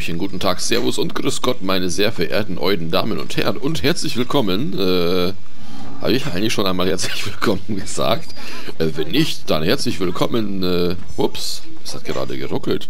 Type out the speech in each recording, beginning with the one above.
Hallöchen, guten Tag, Servus und Grüß Gott, meine sehr verehrten Euden Damen und Herren und herzlich willkommen. Äh, habe ich eigentlich schon einmal herzlich willkommen gesagt? Äh, wenn nicht, dann herzlich willkommen. Äh, ups, es hat gerade geruckelt.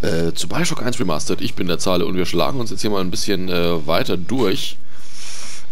Äh, zu Bioshock 1 Remastered. Ich bin der Zahle und wir schlagen uns jetzt hier mal ein bisschen äh, weiter durch.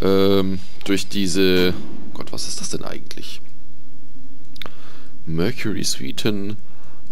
Ähm, durch diese. Gott, was ist das denn eigentlich? Mercury Sweeten.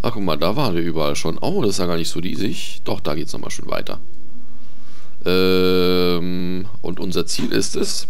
Ach, guck mal, da waren wir überall schon. Oh, das ist ja gar nicht so riesig. Doch, da geht es nochmal schön weiter. Ähm, und unser Ziel ist es,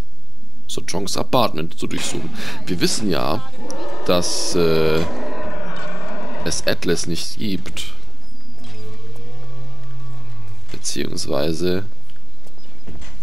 so Chongs Apartment zu durchsuchen. Wir wissen ja, dass äh, es Atlas nicht gibt. Beziehungsweise,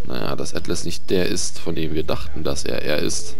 naja, dass Atlas nicht der ist, von dem wir dachten, dass er er ist.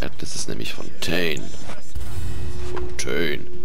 Atlas ist nämlich Fontaine. Fontaine.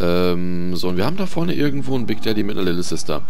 Ähm, so, und wir haben da vorne irgendwo einen Big Daddy mit einer Little Sister.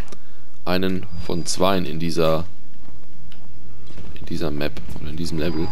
Einen von zweien in dieser in dieser Map oder in diesem Level.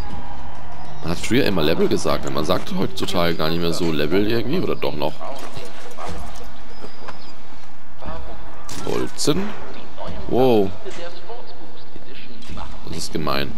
Man hat früher immer Level gesagt, man sagt heutzutage gar nicht mehr so Level irgendwie, oder doch noch? Holzen? Wow. Das ist gemein.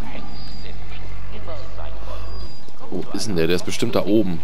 Wo ist denn der? Der ist bestimmt da oben.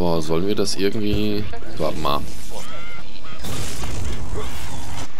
Boah, sollen wir das irgendwie... Warte mal.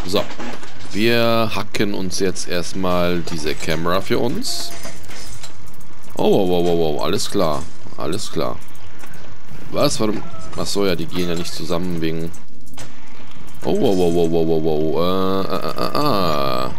So. Wir hacken uns jetzt erstmal diese Kamera für uns. Oh, wow, wow, wow, wow. Alles klar. Alles klar. Was? Warum? Achso, ja, die gehen ja nicht zusammen wegen... Oh, wow, wow, wow, wow, wow, wow. Äh, äh, äh, äh.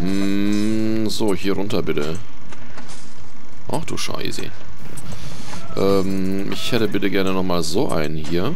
Hm, so, hier runter bitte. Ach du Scheiße. Ähm, ich hätte bitte gerne nochmal so einen hier.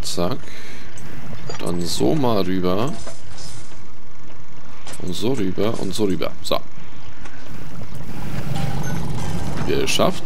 Zack. Dann so mal rüber. Und so rüber und so rüber. So. Geschafft.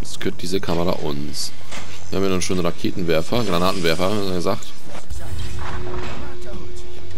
Jetzt gehört diese Kamera uns. Wir haben ja noch einen schönen Raketenwerfer, Granatenwerfer, wie gesagt.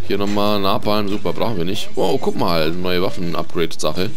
Hier nochmal Napalm, super, brauchen wir nicht. Wow, guck mal, neue Waffen-Upgrade-Sache.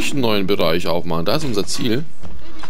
Nicht einen neuen Bereich aufmachen. Da ist unser Ziel.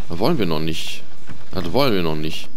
Da wollen wir noch nicht. Das wollen wir noch nicht.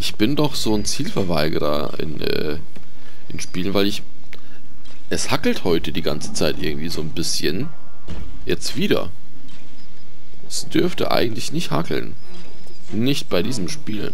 Ich bin doch so ein Zielverweigerer in, äh, in Spielen, weil ich... Es hackelt heute die ganze Zeit irgendwie so ein bisschen. Jetzt wieder. Es dürfte eigentlich nicht hackeln. Nicht bei diesem Spiel.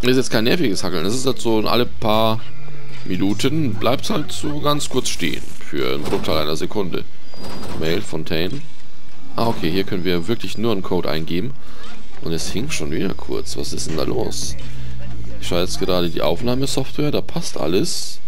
Ist jetzt kein nerviges Hackeln. Das ist halt so alle paar Minuten bleibt es halt so ganz kurz stehen. Für einen Bruchteil einer Sekunde. Mail Fontaine. Ah, okay, hier können wir wirklich nur einen Code eingeben. Und es hing schon wieder kurz. Was ist denn da los? Ich schaue jetzt gerade die Aufnahmesoftware. Da passt alles.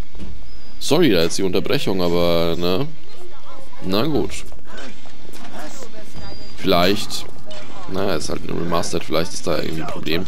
Sorry, da jetzt die Unterbrechung, aber, ne? Na gut. Vielleicht. Naja, ist halt ein Remastered. Vielleicht ist da irgendwie ein Problem.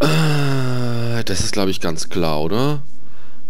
Äh, das ist, glaube ich, ganz klar, oder?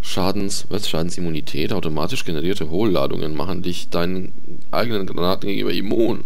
Schadens, was? Schadensimmunität, automatisch generierte Hohlladungen machen dich deinen eigenen Granaten gegenüber immun.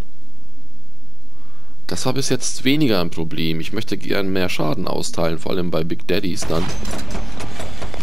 Das war bis jetzt weniger ein Problem. Ich möchte gern mehr Schaden austeilen, vor allem bei Big Daddies dann.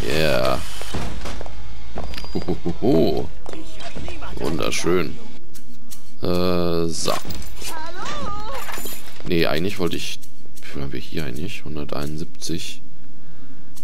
Yeah. Hohoho. Wunderschön. Äh, so. Nee, eigentlich wollte ich... Wie viel haben wir hier eigentlich? 171.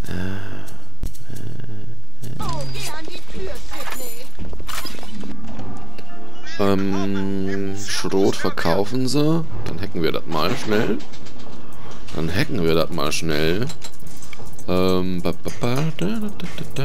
Äh, äh. Ähm, Schrot verkaufen sie. Dann hacken wir das mal schnell. Dann hacken wir das mal schnell. Ähm, ba, ba, ba, da, da, da, da,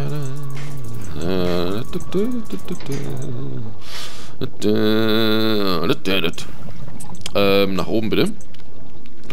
ähm, nach oben bitte.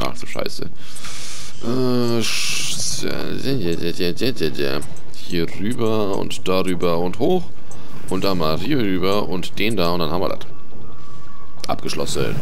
Ach so scheiße. Äh, hier rüber und darüber und hoch. Und da mal hier rüber und den da und dann haben wir das. Abgeschlossen.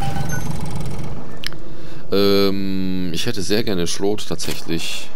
Ähm, ich hätte sehr gerne Schrot tatsächlich.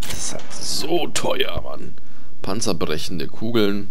Das ist halt so teuer, Mann. Panzerbrechende Kugeln.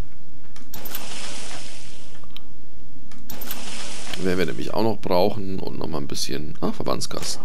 Werden wir nämlich auch noch brauchen und nochmal ein bisschen... Ah, Verbandskasten.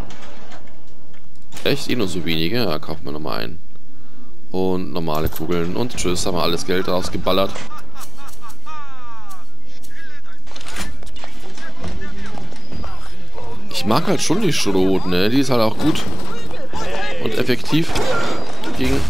Echt? Eh nur so wenige? Ja, kaufen wir nochmal ein. Und normale Kugeln. Und tschüss, haben wir alles Geld rausgeballert. Ich mag halt schon die Schrot, ne? Die ist halt auch gut. Und effektiv. Gegen...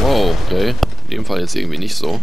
Wow, okay. In dem Fall jetzt irgendwie nicht so.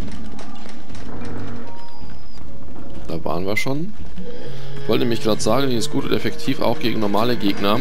Da waren wir schon. Ich wollte nämlich gerade sagen, die ist gut und effektiv auch gegen normale Gegner.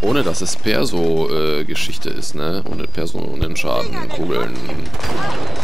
Ohne dass es Perso-Geschichte äh, ist, ne? Ohne Personenschaden, Kugeln.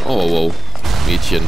Oh, wow, wow. Mädchen.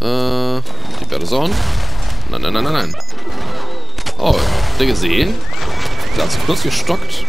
Äh, die Person. Nein, nein, nein, nein, nein. Oh, habt ihr gesehen? Der hat kurz gestockt.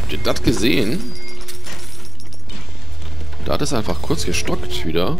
Habt ihr das gesehen? Da hat es einfach kurz gestockt wieder.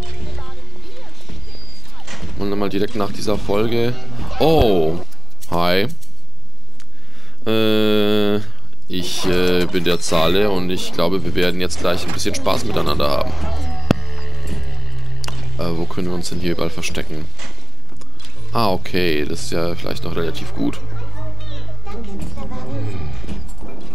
Und dann mal direkt nach dieser Folge. Oh, hi. Äh, ich äh, bin der Zahle und ich glaube, wir werden jetzt gleich ein bisschen Spaß miteinander haben. Äh, wo können wir uns denn hier überall verstecken? Ah, okay. Das ist ja vielleicht noch relativ gut.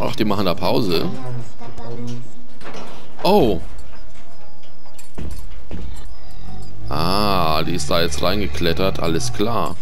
Ach, die machen da Pause. Oh. Die ist da jetzt reingeklettert. Alles klar.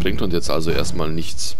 Bringt uns jetzt also erstmal nichts.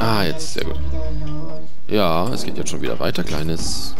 Ah, jetzt, sehr gut. Ja, es geht jetzt schon wieder weiter, Kleines.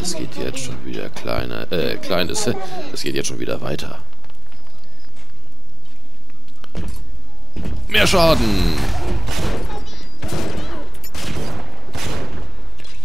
Es geht jetzt schon wieder kleiner, äh, kleines. Es geht jetzt schon wieder weiter. Mehr Schaden!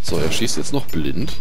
So, er schießt jetzt noch blind.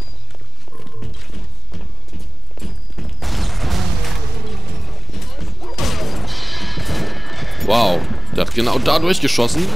Wow, der hat genau da durchgeschossen.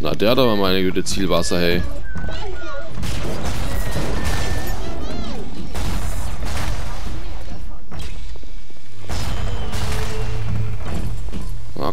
Na, der hat aber meine Güte Zielwasser, hey.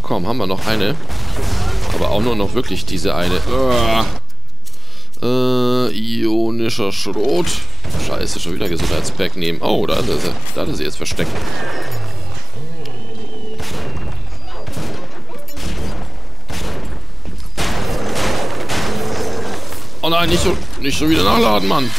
komm, haben wir noch eine. Aber auch nur noch wirklich diese eine. Äh, äh, ionischer Schrot. Scheiße, schon wieder Gesundheitspack nehmen. Oh, da ist er. Da ist sie jetzt versteckt. Nein, nicht so, nicht so wieder nachladen, Mann.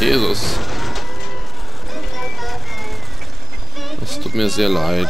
Jesus. tut mir sehr leid.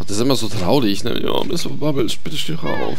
Das ist immer so traurig, ne? Ja, Mr. Bubbles, bitte steh auf.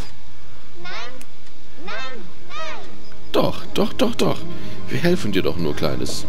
Doch, doch, doch, doch. Wir helfen dir doch nur, Kleines.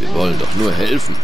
Wir wollen doch nur helfen.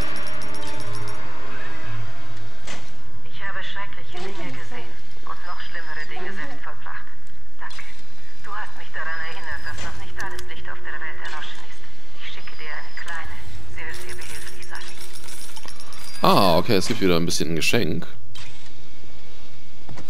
Okay, es gibt wieder ein bisschen ein Geschenk.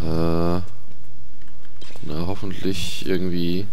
Äh, na, hoffentlich irgendwie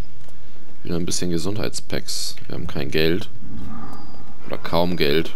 wieder ein bisschen Gesundheitspacks. Wir haben kein Geld. Oder kaum Geld.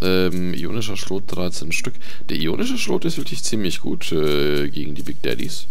Ähm, ionischer Schrot 13 Stück. Der ionische Schrot ist wirklich ziemlich gut äh, gegen die Big Daddies.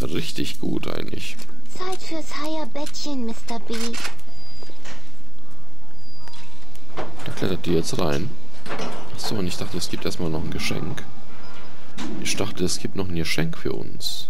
Richtig gut eigentlich. Zeit fürs Bettchen, Mr. B. Da klettert die jetzt rein. Achso, und ich dachte, es gibt erstmal noch ein Geschenk. Ich dachte, es gibt noch ein Geschenk für uns.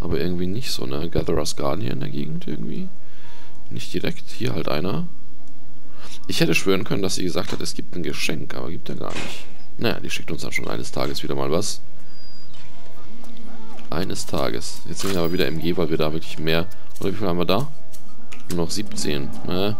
Aber irgendwie nicht so, ne? Gatherer's Garden hier in der Gegend irgendwie. Nicht direkt. Hier halt einer. Ich hätte schwören können, dass sie gesagt hat, es gibt ein Geschenk, aber gibt er gar nicht. Naja, die schickt uns dann schon eines Tages wieder mal was. Eines Tages. Jetzt sind wir aber wieder MG, weil wir da wirklich mehr... Oder wie viel haben wir da? Nur noch 17, ne?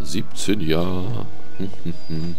17 Jahre.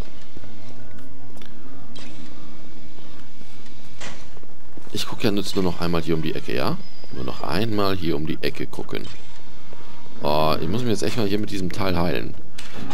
Ich gucke ja jetzt nur noch einmal hier um die Ecke, ja? Nur noch einmal hier um die Ecke gucken. Oh, ich muss mich jetzt echt mal hier mit diesem Teil heilen.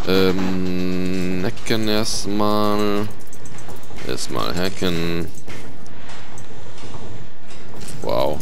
Ähm, hacken erstmal. Erstmal hacken. Wow.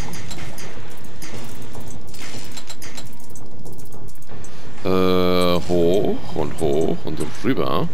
Äh, hoch und hoch und rüber.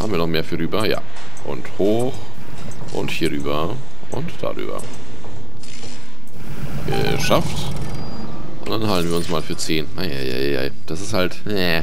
Haben wir noch mehr für rüber? Ja. Und hoch und hier rüber und darüber. Geschafft. Und dann halten wir uns mal für 10. Eieiei. Das ist halt... Nee.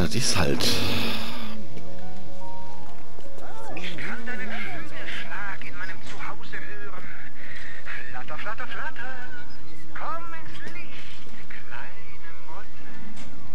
Das ist halt...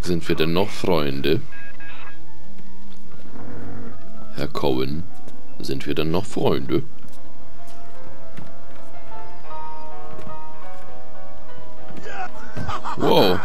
Sind wir denn noch Freunde? Herr Cohen, sind wir denn noch Freunde? Wow.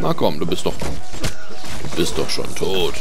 Na komm, du bist doch... Du bist doch schon tot.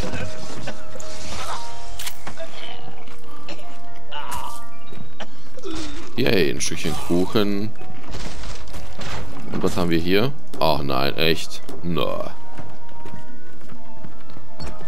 Yay, ein Stückchen Kuchen. Und was haben wir hier? Ach nein, echt? Na.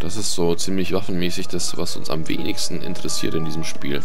Das ist so ziemlich waffenmäßig das, was uns am wenigsten interessiert in diesem Spiel.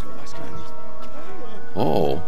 Oh.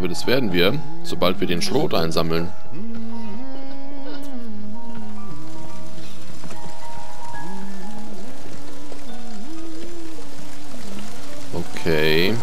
Glaube, das werden wir, sobald wir den Schrot einsammeln. Okay.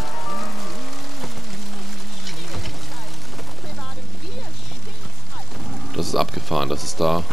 Das ist abgefahren, das ist da.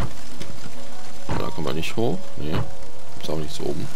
Da kommen wir nicht hoch. Nee. Ist auch nicht so oben.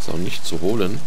Ist auch nicht zu holen.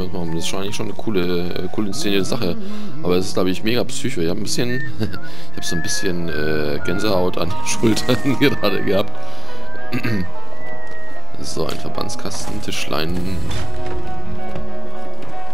Wir mal um. Das ist eigentlich schon eine coole, äh, cool inszenierte Sache. Aber es ist, glaube ich, mega psycho. Ich habe ein bisschen, ich habe so ein bisschen äh, Gänsehaut an den Schultern gerade gehabt. so, ein Verbandskasten, Tischlein.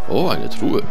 Oh, eine Truhe.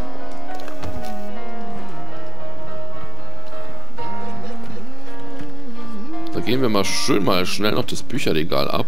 Da gehen wir mal schön mal schnell noch das Bücherregal ab.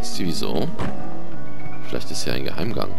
Ist die wieso? Vielleicht ist ja ein Geheimgang.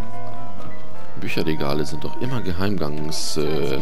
Bücherregale sind doch immer Geheimgangs... Äh,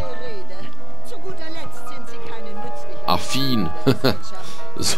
affin. so,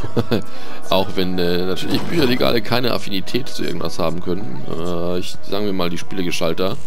auch wenn äh, natürlich Bücherregale keine Affinität zu irgendwas haben können. Äh, ich sagen wir mal, die Spielegeschalter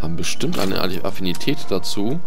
haben bestimmt eine Affinität dazu,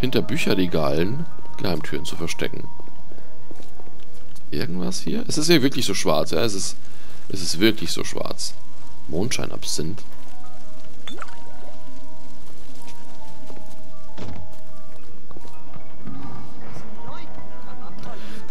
hinter Bücherregalen Geheimtüren zu verstecken. Irgendwas hier? Es ist ja wirklich so schwarz, ja. Es ist, es ist wirklich so schwarz. Mondscheinabsinth.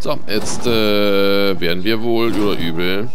So, jetzt äh, werden wir wohl oder übel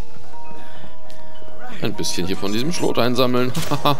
ein bisschen hier von diesem Schrot einsammeln.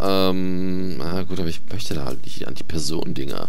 ähm, na gut, aber ich möchte da halt nicht die Anti-Person-Dinger.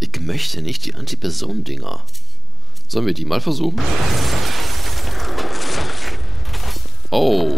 Ich möchte nicht die Anti-Person-Dinger. Sollen wir die mal versuchen? Oh,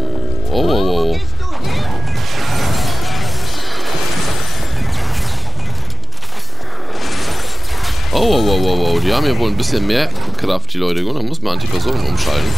oh, oh. Die haben ja wohl ein bisschen mehr Kraft, die Leute. Und dann muss man Antipersonen umschalten.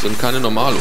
Sind keine Normalos.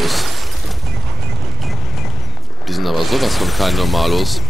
Die sind aber sowas von kein Normalos.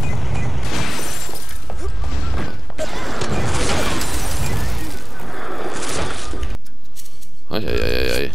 Eieieiei.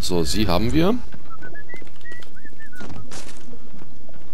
So, sie haben wir.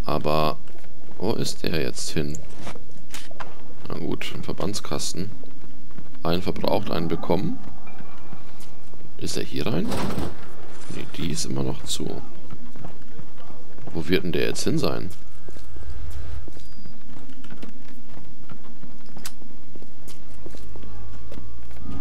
Aber wo ist der jetzt hin? Na gut, im Verbandskasten. Einen verbraucht, einen bekommen. Ist er hier rein? Ne, die ist immer noch zu. Wo wird denn der jetzt hin sein?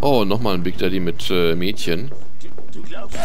Oh, nochmal ein Big Daddy mit äh, Mädchen. Du glaubst...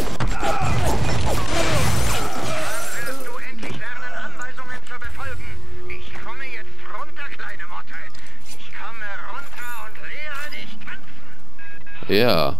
Ja.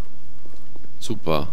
Super.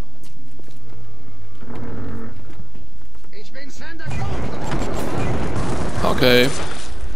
Okay.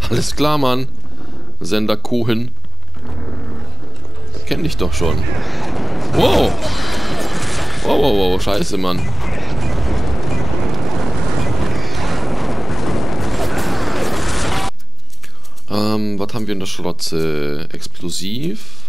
Alles klar, Mann. Sender Cohen. Kenn dich doch schon. Wow. Wow, wow, wow. Scheiße, Mann. Ähm, was haben wir in der Schlotze? Explosiv.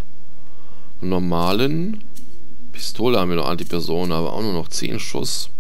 Normalen. Pistole haben wir noch Antiperson, aber auch nur noch 10 Schuss.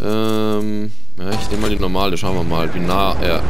Ähm, ja, ich nehme mal die normale. Schauen wir mal, wie nah er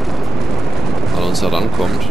an uns herankommt.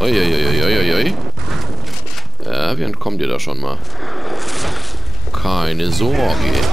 Uiuiuiuiui. Ja, wie entkommt ihr da schon mal? Keine Sorge.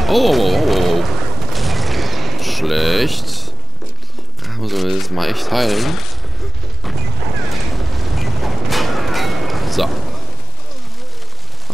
Oh, oh, oh, oh. Schlecht. Da muss man das mal echt heilen.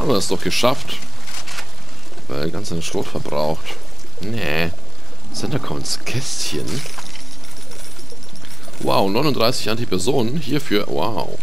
Haben wir es doch geschafft. Weil ganz den Schrot verbraucht. Nee. Centercounts Kästchen. Wow, 39 Antipersonen. Hierfür, wow.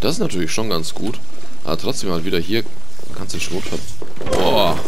Das ist natürlich schon ganz gut. Aber trotzdem mal wieder hier ganze Schrot ver... Boah.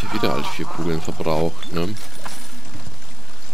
Hier wieder halt vier Kugeln verbraucht, ne?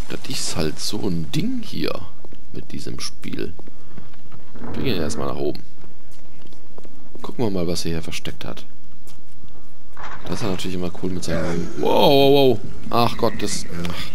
Das ist halt so ein Ding hier mit diesem Spiel. Wir gehen erstmal nach oben. Gucken wir mal, was er hier versteckt hat. Das ist natürlich immer cool mit seinem... Wow, wow, wow. Ach Gott, das... Ach.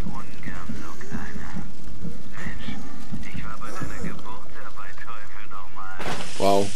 Wow.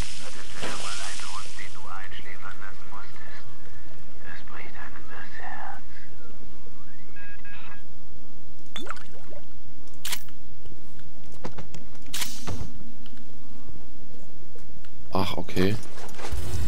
Ach, okay.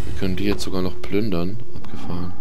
Wir können die jetzt sogar noch plündern. Abgefahren.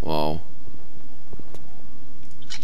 Wow.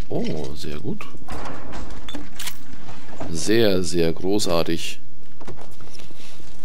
Oh, sehr gut. Sehr, sehr großartig.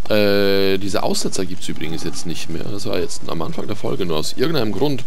Äh, diese Aussetzer gibt es übrigens jetzt nicht mehr. Das war jetzt am Anfang der Folge nur aus irgendeinem Grund.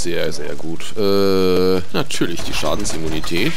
Sehr, sehr gut. Äh, natürlich die Schadensimmunität.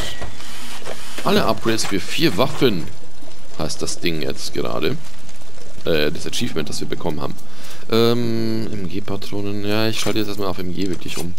Alle Upgrades für vier Waffen heißt das Ding jetzt gerade. Äh, das Achievement, das wir bekommen haben. Ähm, MG-Patronen. Ja, ich schalte jetzt erstmal auf MG wirklich um.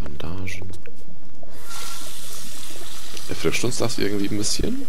Bandagen. Erfrischt uns das irgendwie ein bisschen?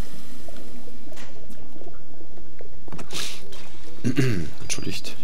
Entschuldigt.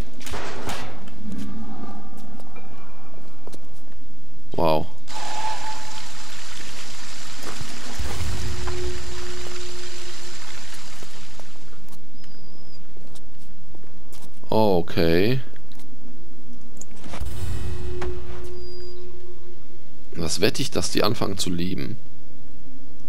Wow. Okay. Was wette ich, dass die anfangen zu lieben?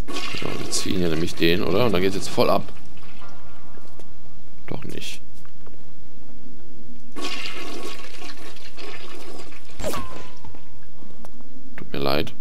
Ja, wir ziehen ja nämlich den, oder? Und dann geht es jetzt voll ab. Doch nicht. Leid.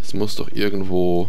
Es muss doch irgendwo...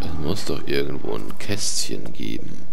Es muss doch irgendwo ein Kästchen geben.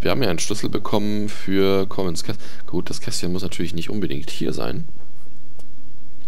Wir haben ja einen Schlüssel bekommen für Commons Kästchen. Gut, das Kästchen muss natürlich nicht unbedingt hier sein.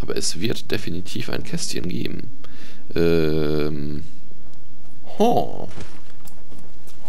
Aber es wird definitiv ein Kästchen geben. Ähm... Ho.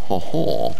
Ho, ho.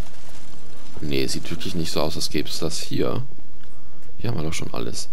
Nee, sieht wirklich nicht so aus, als gäbe es das hier. Hier haben wir doch schon alles.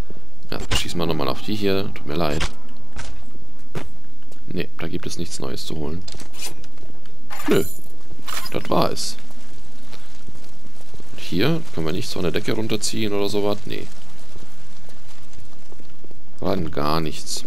Ja, schießen wir nochmal auf die hier. Tut mir leid. Nee, da gibt es nichts Neues zu holen. Nö. Das war es. Und hier können wir nichts von der Decke runterziehen oder sowas. Nee. Rein gar nichts.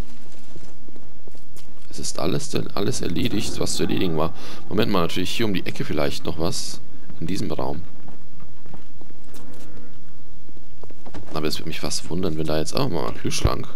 Es ist alles, alles erledigt, was zu erledigen war. Moment mal, natürlich hier um die Ecke vielleicht noch was. In diesem Raum. Aber es würde mich fast wundern, wenn da jetzt auch mal ein Kühlschrank.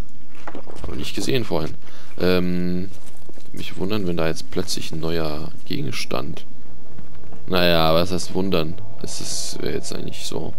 Habe nicht gesehen vorhin. Ähm, mich wundern, wenn da jetzt plötzlich ein neuer Gegenstand. Naja, was heißt wundern? Es wäre jetzt eigentlich so.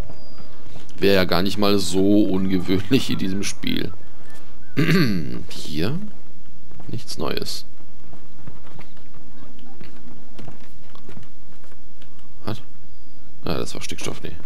Wäre ja gar nicht mal so ungewöhnlich in diesem Spiel. Hier? Nichts Neues. Was? Ah, das war Stickstoff, nee.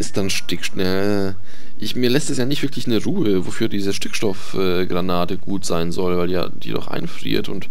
Ist dann Stickstoff. Äh, ich, mir lässt es ja nicht wirklich eine Ruhe, wofür diese Stickstoffgranate gut sein soll, weil ja die doch einfriert und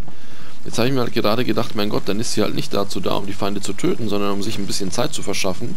jetzt habe ich mir halt gerade gedacht, mein Gott, dann ist sie halt nicht dazu da, um die Feinde zu töten, sondern um sich ein bisschen Zeit zu verschaffen.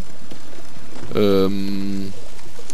Ähm,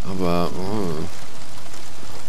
Aber, oh,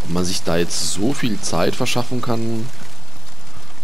ob man sich da jetzt so viel Zeit verschaffen kann.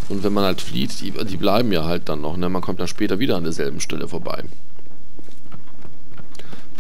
Und wenn man halt flieht, die, die bleiben ja halt dann noch, ne? Man kommt dann später wieder an derselben Stelle vorbei.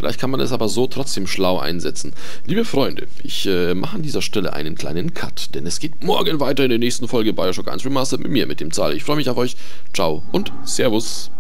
Vielleicht kann man es aber so trotzdem schlau einsetzen. Liebe Freunde, ich äh, mache an dieser Stelle einen kleinen Cut, denn es geht morgen weiter in der nächsten Folge Bioshock 1 Remastered mit mir, mit dem Zahl. Ich freue mich auf euch. Ciao und Servus.